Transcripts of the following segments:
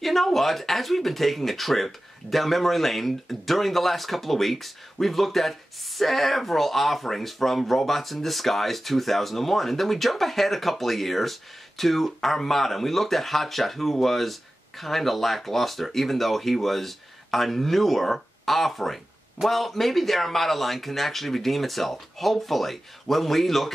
You know what? As we've been taking a trip down memory lane during the last couple of weeks, we've looked at several offerings from Robots in Disguise 2001. And then we jump ahead a couple of years to Armada. And we looked at Hotshot, who was kind of lackluster, even though he was a newer offering. Well, maybe the Armada line can actually redeem itself, hopefully, when we look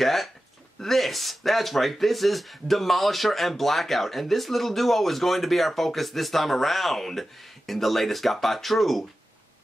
at this. That's right, this is Demolisher and Blackout, and this little duo is going to be our focus this time around in the latest GotBot True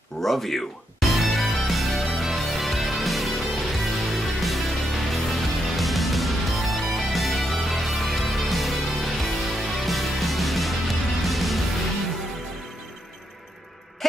review.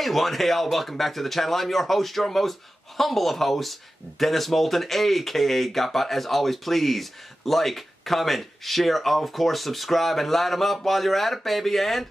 Hey one, hey all, welcome back to the channel. I'm your host, your most humble of hosts, Dennis Moulton, aka GotBot. As always, please like, comment, share, of course, subscribe, and light them up while you're at it, baby, and...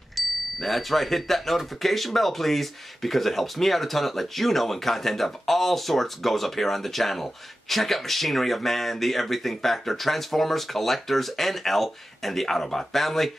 That's right, hit that notification bell, please, because it helps me out a ton. It lets you know when content of all sorts goes up here on the channel. Check out Machinery of Man, The Everything Factor, Transformers, Collectors, NL, and the Autobot family.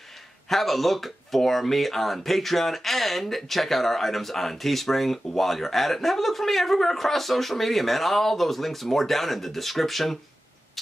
Have a look for me on Patreon and check out our items on Teespring while you're at it. And have a look for me everywhere across social media, man. All those links and more down in the description.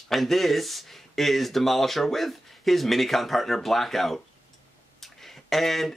And this is Demolisher with his Minicon partner Blackout. And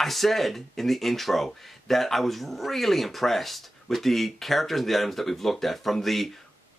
I said in the intro that I was really impressed with the characters and the items that we've looked at from the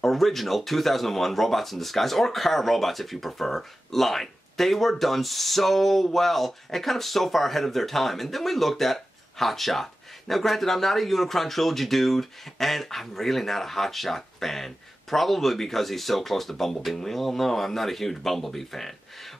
original 2001 Robots in Disguise, or Car Robots if you prefer, line. They were done so well and kind of so far ahead of their time. And then we looked at Hot Shot. Now, granted, I'm not a Unicron Trilogy dude, and I'm really not a Hot Shot fan. Probably because he's so close to Bumblebee. We all know I'm not a huge Bumblebee fan.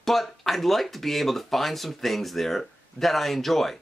But I'd like to be able to find some things there that I enjoy.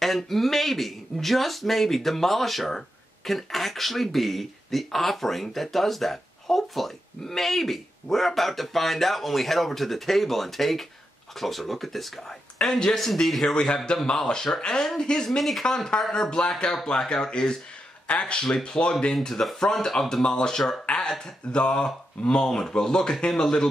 And maybe, just maybe, Demolisher can actually be the offering that does that. Hopefully. Maybe. We're about to find out when we head over to the table and take a closer look at this guy. And yes, indeed, here we have Demolisher and his Minicon partner Blackout. Blackout is actually plugged into the front of Demolisher at the moment. We'll look at him a little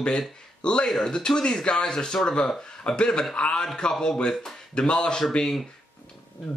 bit later. The two of these guys are sort of a, a bit of an odd couple with Demolisher being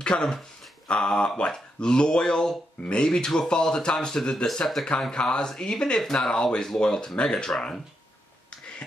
kind of uh, what, loyal, maybe to a fault at times to the Decepticon cause, even if not always loyal to Megatron.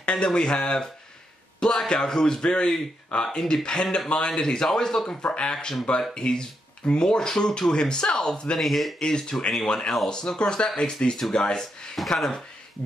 And then we have Blackout, who is very uh, independent-minded. He's always looking for action, but he's more true to himself than he is to anyone else. And of course, that makes these two guys kind of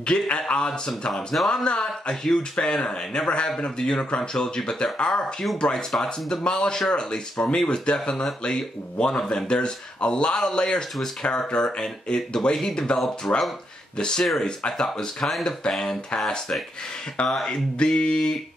get at odds sometimes. Now, I'm not a huge fan, and I never have been of the Unicron trilogy, but there are a few bright spots, and Demolisher, at least for me, was definitely one of them. There's a lot of layers to his character, and it, the way he developed throughout the series, I thought was kind of fantastic. Uh, the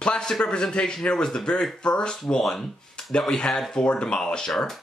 plastic representation here was the very first one that we had for Demolisher.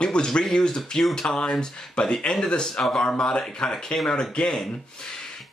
It was reused a few times. By the end of this of Armada, it kind of came out again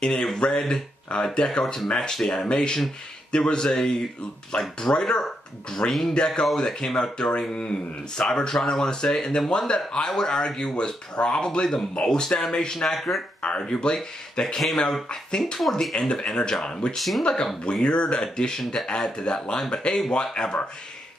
in a red uh, deco to match the animation. There was a like brighter green deco that came out during Cybertron, I want to say, and then one that I would argue was probably the most animation accurate, arguably, that came out I think toward the end of Energon, which seemed like a weird addition to add to that line, but hey, whatever.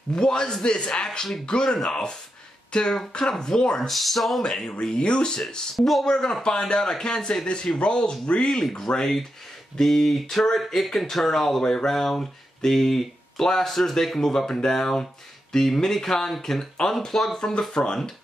Was this actually good enough? To kind of warrant so many reuses. Well, we're gonna find out. I can say this, he rolls really great. The turret, it can turn all the way around. The blasters, they can move up and down. The Minicon can unplug from the front.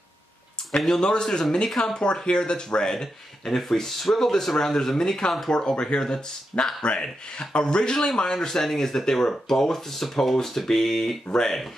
And you'll notice there's a Minicon port here that's red. And if we swivel this around, there's a Minicon port over here that's not red. Originally, my understanding is that they were both supposed to be red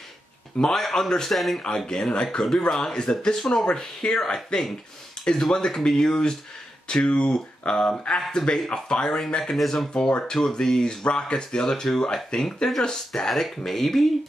my understanding, again, and I could be wrong, is that this one over here, I think, is the one that can be used to um, activate a firing mechanism for two of these rockets. The other two, I think they're just static, maybe?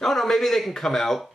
Oh no, maybe they can come out.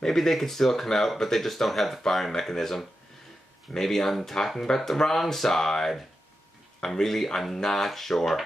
Maybe they can still come out, but they just don't have the firing mechanism. Maybe I'm talking about the wrong side. I'm really, I'm not sure.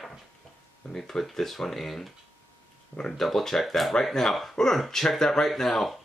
Let me put this one in. I'm going to double check that right now. We're going to check that right now.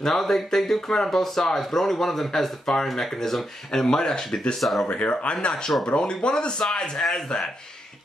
No, they, they do come out on both sides, but only one of them has the firing mechanism, and it might actually be this side over here. I'm not sure, but only one of the sides has that.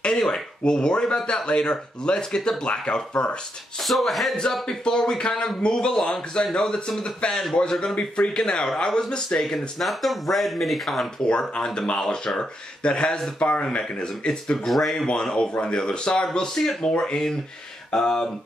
Anyway, we'll worry about that later. Let's get the blackout first. So a heads up before we kind of move along, because I know that some of the fanboys are going to be freaking out. I was mistaken. It's not the red Minicon port on Demolisher that has the firing mechanism. It's the gray one over on the other side. We'll see it more in... Um,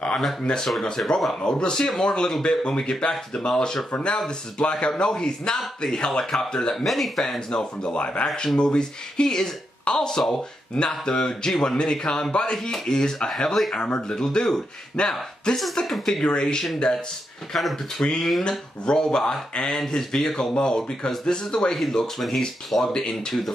I'm not necessarily going to say robot mode. We'll see it more in a little bit when we get back to Demolisher. For now, this is Blackout. No, he's not the helicopter that many fans know from the live action movies. He is also, not the G1 Minicon, but he is a heavily armored little dude. Now, this is the configuration that's kind of between robot and his vehicle mode because this is the way he looks when he's plugged into the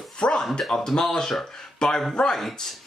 front of Demolisher. By rights,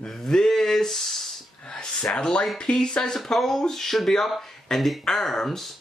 this satellite piece, I suppose, should be up, and the arms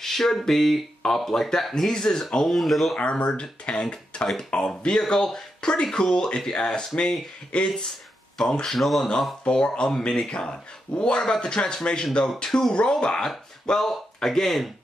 should be up like that. And he's his own little armored tank type of vehicle. Pretty cool if you ask me. It's functional enough for a minicon. What about the transformation though to robot? Well, again,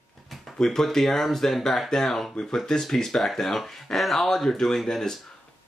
we put the arms then back down, we put this piece back down, and all you're doing then is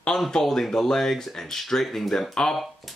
unfolding the legs and straightening them up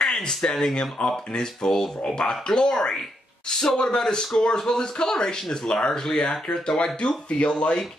and standing him up in his full robot glory. So what about his scores? Well, his coloration is largely accurate, though I do feel like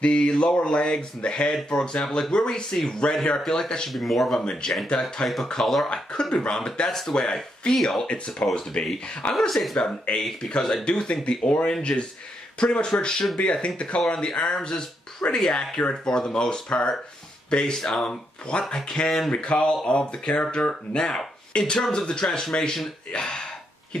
the lower legs and the head, for example, like where we see red hair, I feel like that should be more of a magenta type of color. I could be wrong, but that's the way I feel it's supposed to be. I'm going to say it's about an 8 because I do think the orange is pretty much where it should be. I think the color on the arms is pretty accurate for the most part based on what I can recall of the character now. In terms of the transformation, he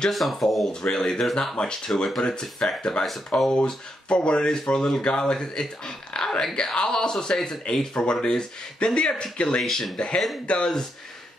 just unfolds really. There's not much to it, but it's effective, I suppose, for what it is for a little guy. Like it, I'll also say it's an eight for what it is. Then the articulation, the head does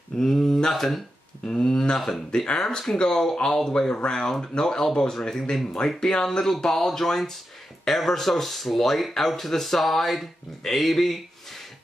nothing, nothing. The arms can go all the way around, no elbows or anything. They might be on little ball joints, ever so slight out to the side, maybe.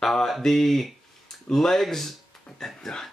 Uh, the legs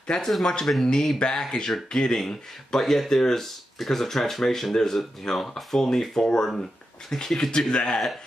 that's as much of a knee back as you're getting, but yet there's because of transformation, there's a you know a full knee forward, and like you could do that.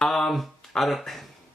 Um, I don't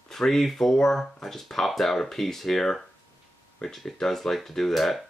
three, four. I just popped out a piece here, which it does like to do that.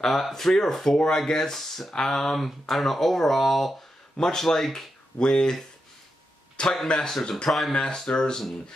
Uh, three or four, I guess. Um, I don't know. Overall, much like with Titan Masters and Prime Masters and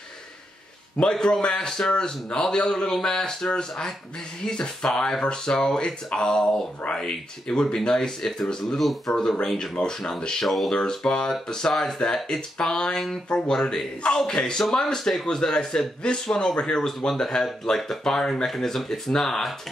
Micromasters and all the other little masters, I, he's a five or so. It's all right. It would be nice if there was a little further range of motion on the shoulders, but besides that, it's fine for what it is. Okay, so my mistake was that I said this one over here was the one that had like the firing mechanism. It's not.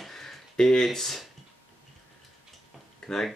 It's... Can I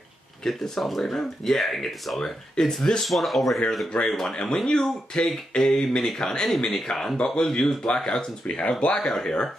get this all the way around? Yeah, I can get this all the way around. It's this one over here, the gray one. And when you take a Minicon, any Minicon, but we'll use Blackout since we have Blackout here,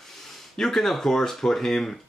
you can of course put him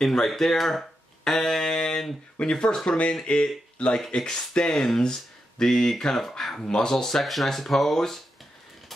in right there. And when you first put him in, it like extends the kind of muzzle section, I suppose.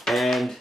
And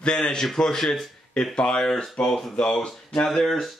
then as you push it, it fires both of those. Now there's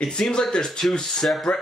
it seems like there's two separate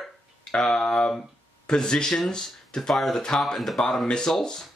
um, positions to fire the top and the bottom missiles.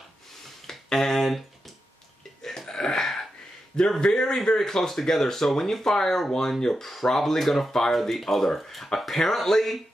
And uh, they're very, very close together. So when you fire one, you're probably going to fire the other. Apparently,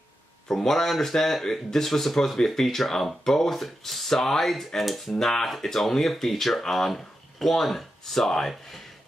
from what I understand, this was supposed to be a feature on both sides, and it's not. It's only a feature on one side.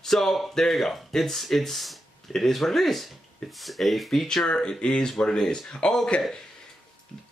So there you go. It's it's it is what it is. It's a feature. It is what it is. Okay.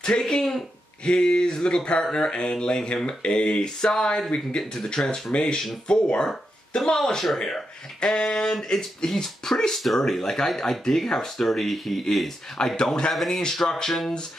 Taking his little partner and laying him aside, we can get into the transformation for Demolisher here. And it's he's pretty sturdy. Like, I, I dig how sturdy he is. I don't have any instructions.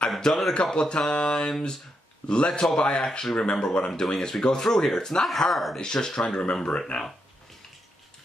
I've done it a couple of times. Let's hope I actually remember what I'm doing as we go through here. It's not hard. It's just trying to remember it now.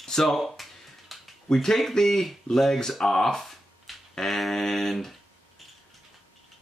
So, we take the legs off and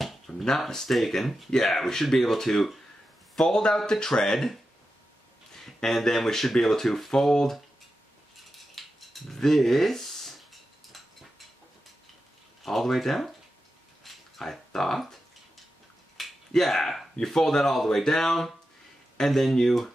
if I'm not mistaken, yeah, we should be able to fold out the tread and then we should be able to fold this all the way down. I thought. Yeah, you fold that all the way down and then you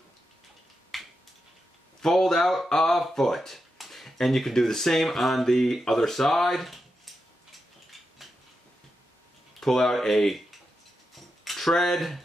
fold out a foot. And you can do the same on the other side. Pull out a tread,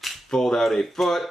fold out a foot,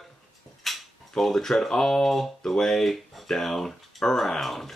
fold the tread all the way down around.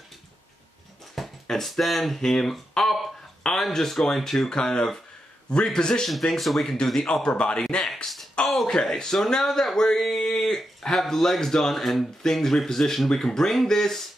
And stand him up. I'm just going to kind of reposition things so we can do the upper body next. Okay, so now that we have the legs done and things repositioned, we can bring this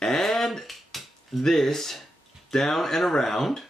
and this down and around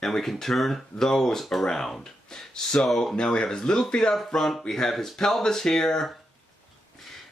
and we can turn those around. So now we have his little feet out front, we have his pelvis here,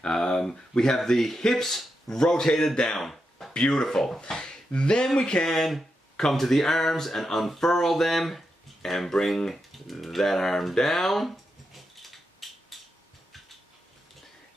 um, we have the hips rotated down. Beautiful. Then we can come to the arms and unfurl them and bring that arm down.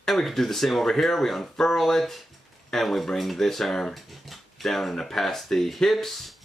And we can do the same over here. We unfurl it and we bring this arm down and past the hips.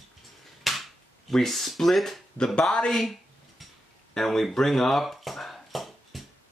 We split the body and we bring up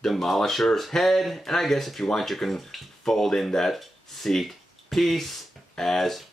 Demolisher's head. And I guess if you want, you can fold in that seat piece as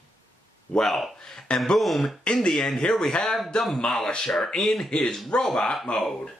well. And boom, in the end, here we have Demolisher in his robot mode.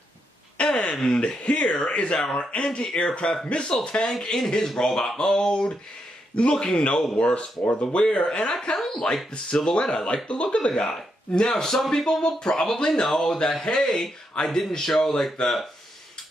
And here is our anti-aircraft missile tank in his robot mode. Looking no worse for the wear, and I kind of like the silhouette. I like the look of the guy. Now, some people will probably know that, hey, I didn't show like the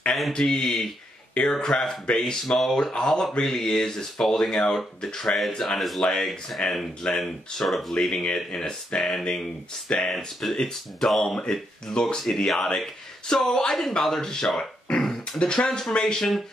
anti aircraft base mode, all it really is is folding out the treads on his legs and then sort of leaving it in a standing stance. It's dumb, it looks idiotic. So I didn't bother to show it. the transformation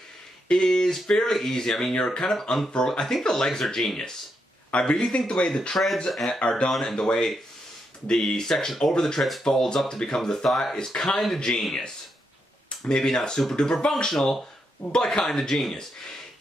is fairly easy. I mean, you're kind of unfurled. I think the legs are genius. I really think the way the treads are done and the way the section over the treads folds up to become the thigh is kind of genius. Maybe not super duper functional, but kind of genius.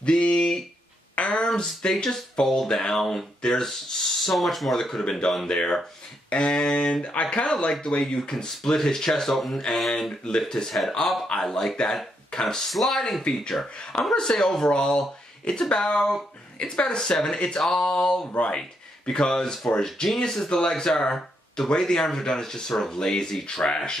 The arms, they just fold down. There's so much more that could have been done there. And I kind of like the way you can split his chest open and lift his head up. I like that kind of sliding feature. I'm going to say overall, it's about, it's about a 7. It's all right. Because for as genius as the legs are, the way the arms are done is just sort of lazy trash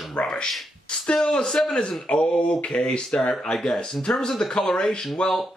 and rubbish. Still, a 7 is an okay start, I guess. In terms of the coloration, well,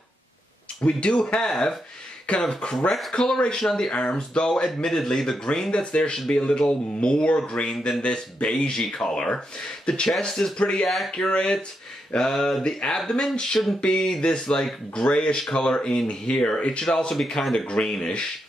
we do have kind of correct coloration on the arms, though admittedly the green that's there should be a little more green than this beigey color. The chest is pretty accurate. Uh, the abdomen shouldn't be this like grayish color in here. It should also be kind of greenish.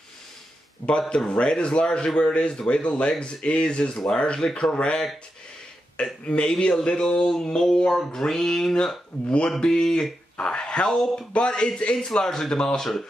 But the red is largely where it is. The way the legs is is largely correct maybe a little more green would be a help, but it's it's largely Demolisher.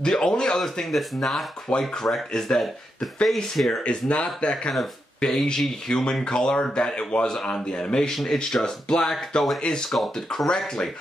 The only other thing that's not quite correct is that the face here is not that kind of beigey human color that it was on the animation. It's just black, though it is sculpted correctly.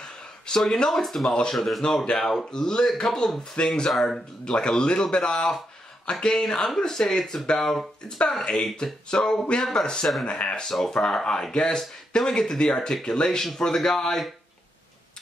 So you know it's Demolisher, there's no doubt. A couple of things are like a little bit off, Again, I'm going to say it's about it's about an 8. So we have about a 7.5 so far, I guess. Then we get to the articulation for the guy.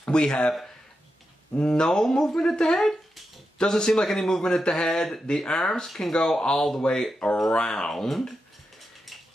We have no movement at the head. Doesn't seem like any movement at the head. The arms can go all the way around.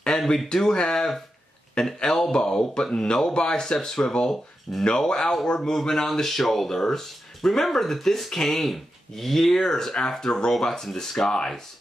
And we do have an elbow, but no bicep swivel, no outward movement on the shoulders. Remember that this came years after Robots in Disguise.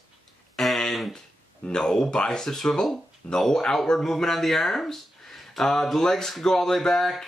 And no bicep swivel, no outward movement on the arms. Uh, the legs could go all the way back,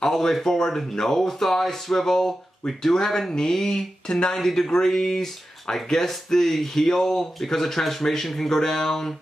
all the way forward, no thigh swivel. We do have a knee to 90 degrees. I guess the heel, because of transformation, can go down.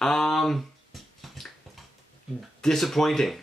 Um, disappointing.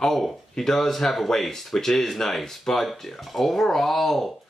Oh, he does have a waist, which is nice, but overall,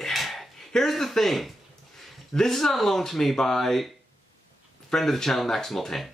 Here's the thing. This is on loan to me by friend of the channel, Maximal Tan.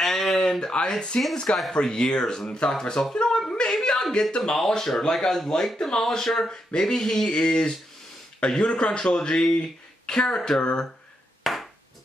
And I had seen this guy for years and thought to myself, you know what, maybe Get Demolisher. Like, I like Demolisher. Maybe he is a Unicron Trilogy character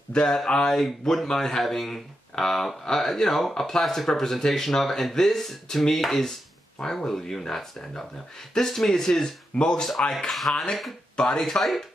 that I wouldn't mind having, uh, you know, a plastic representation of. And this, to me, is Why will you not stand up now? This to me is his most iconic body type.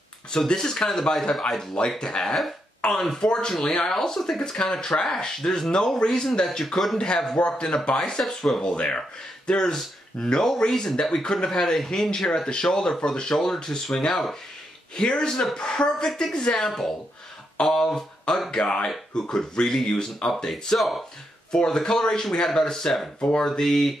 So this is kind of the body type I'd like to have. Unfortunately, I also think it's kind of trash. There's no reason that you couldn't have worked in a bicep swivel there. There's no reason that we couldn't have had a hinge here at the shoulder for the shoulder to swing out. Here's the perfect example of a guy who could really use an update. So, for the coloration, we had about a 7. For the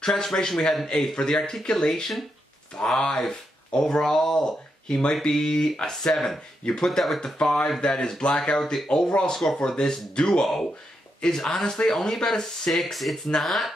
transformation, we had an 8. For the articulation, 5. Overall, he might be a 7. You put that with the 5 that is blackout, the overall score for this duo is honestly only about a 6. It's not...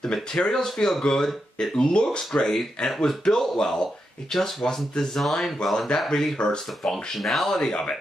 The materials feel good, it looks great, and it was built well. It just wasn't designed well, and that really hurts the functionality of it.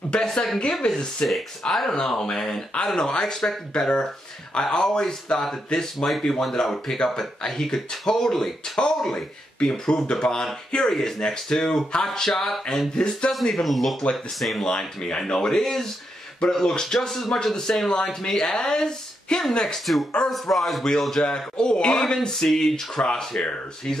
Best I can give is a six. I don't know, man. I don't know. I expected better. I always thought that this might be one that I would pick up, but he could totally, totally be improved upon. Here he is next to Hot Shot, and this doesn't even look like the same line to me. I know it is, but it looks just as much of the same line to me as him next to Earthrise Wheeljack or even Siege Crosshairs. He's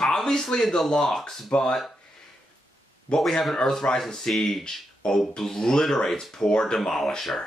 obviously in the locks, but what we have in Earthrise and Siege obliterates poor Demolisher.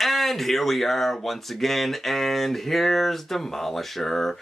And here we are once again, and here's Demolisher.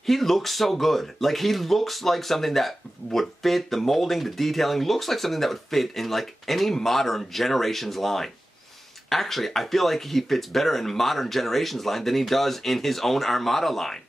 He looks so good. Like, he looks like something that would fit, the molding, the detailing, looks like something that would fit in, like, any modern Generations line. Actually, I feel like he fits better in modern Generations line than he does in his own Armada line.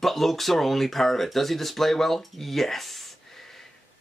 But looks are only part of it. Does he display well? Yes.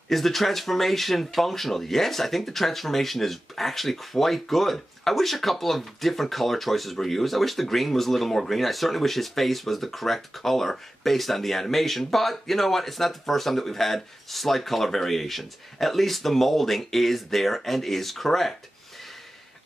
Is the transformation functional? Yes, I think the transformation is actually quite good. I wish a couple of different color choices were used. I wish the green was a little more green. I certainly wish his face was the correct color based on the animation. But you know what? It's not the first time that we've had slight color variations. At least the molding is there and is correct.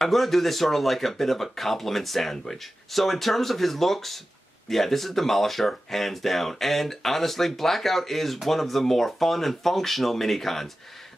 I'm going to do this sort of like a bit of a compliment sandwich. So in terms of his looks, yeah, this is Demolisher, hands down. And honestly, Blackout is one of the more fun and functional minicons.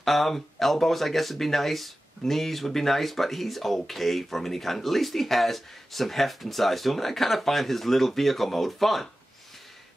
Um, elbows, I guess, would be nice. Knees would be nice, but he's okay for a minicon. At least he has some heft and size to him, and I kind of find his little vehicle mode fun.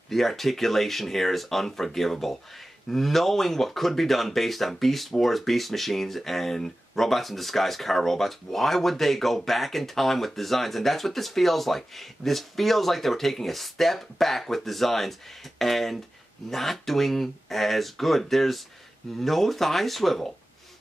The articulation here is unforgivable. Knowing what could be done based on Beast Wars, Beast Machines, and robots in disguise car robots. Why would they go back in time with designs? And that's what this feels like. This feels like they were taking a step back with designs and not doing as good. There's no thigh swivel.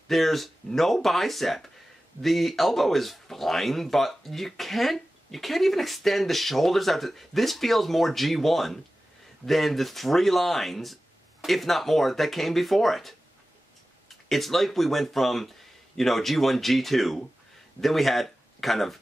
There's no bicep. The elbow is fine, but you can't you can't even extend the shoulders out. To, this feels more G1 than the three lines, if not more, that came before it. It's like we went from you know, G1, G2. Then we had kind of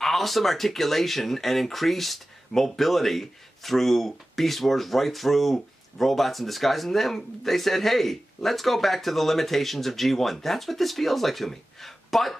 awesome articulation and increased mobility through Beast Wars right through robots in disguise. And then they said, hey, let's go back to the limitations of G1. That's what this feels like to me. But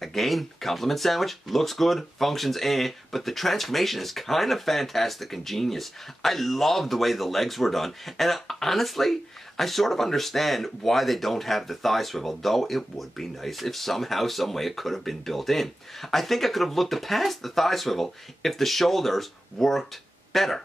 Again, compliment sandwich, looks good, functions eh, but the transformation is kind of fantastic and genius. I love the way the legs were done, and honestly, I sort of understand why they don't have the thigh swivel, though it would be nice if somehow, some way it could have been built in. I think I could have looked past the thigh swivel if the shoulders worked better.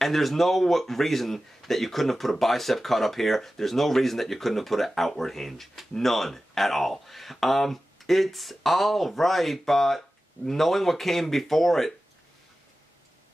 And there's no reason that you couldn't have put a bicep cut up here. There's no reason that you couldn't have put an outward hinge. None at all. Um, it's all right, but knowing what came before it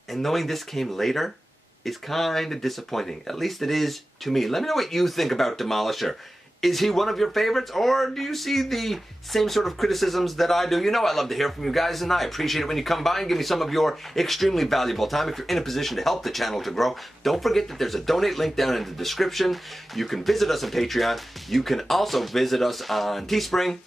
and knowing this came later is kind of disappointing. At least it is to me. Let me know what you think about Demolisher. Is he one of your favorites, or do you see the same sort of criticisms that I do? You know I love to hear from you guys, and I appreciate it when you come by and give me some of your extremely valuable time. If you're in a position to help the channel to grow, don't forget that there's a donate link down in the description. You can visit us on Patreon. You can also visit us on Teespring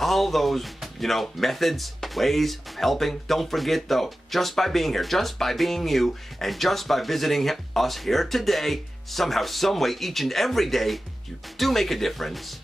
all those, you know, methods, ways of helping. Don't forget though, just by being here, just by being you, and just by visiting us here today, somehow, someway, each and every day, you do make a difference.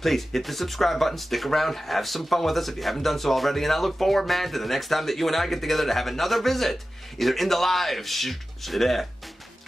Please hit the subscribe button, stick around, have some fun with us if you haven't done so already, and I look forward, man, to the next time that you and I get together to have another visit, either in the live, sh-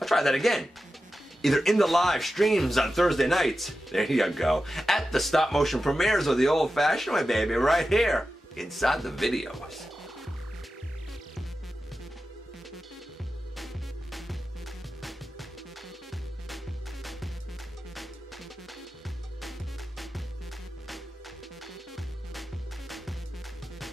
I'll try that again either in the live streams on Thursday nights, there you go, at the stop motion premieres or the old fashioned way, baby, right here inside the videos.